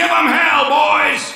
Give 'em hell, boys!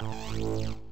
Ah!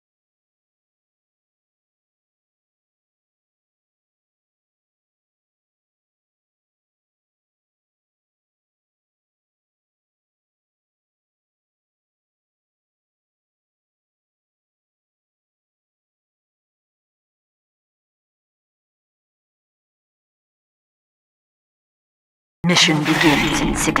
Mission begins in six.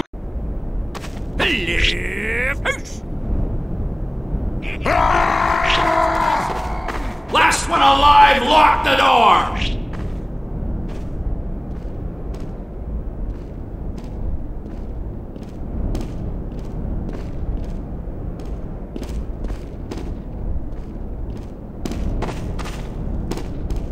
Last one alive, lock the door!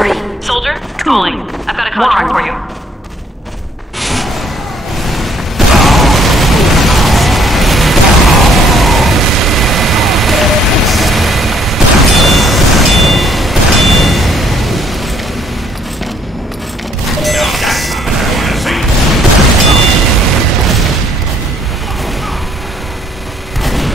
three, Soldier, calling. I've got a contract for you.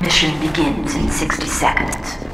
Mission begins in 60 seconds.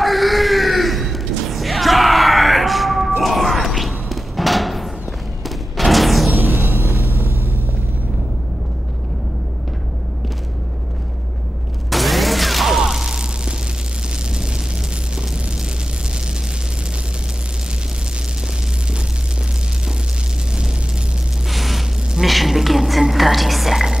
Mission begins in 30 seconds.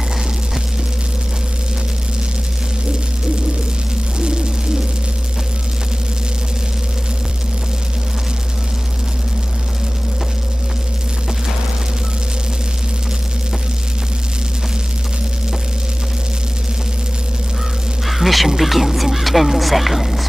Mission begins in 10 seconds.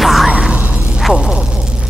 5, 4,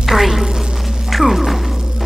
3, 2,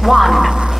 1.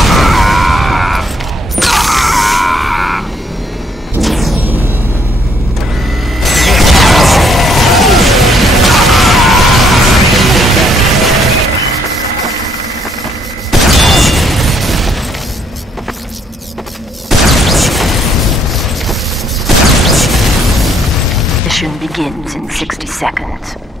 Mission begins in 60 seconds.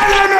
Cannonball!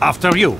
After you.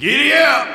Giddy up!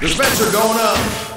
Dispenser going up.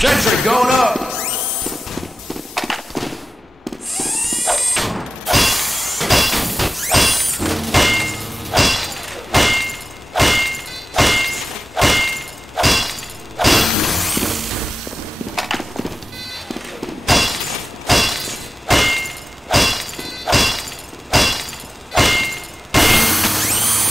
Sentry going up.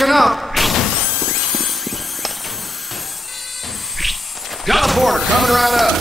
Backing up. Border coming right up.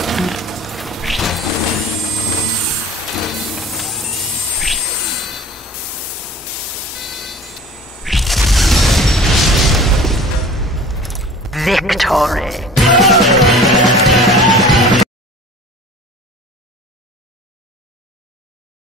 Victory.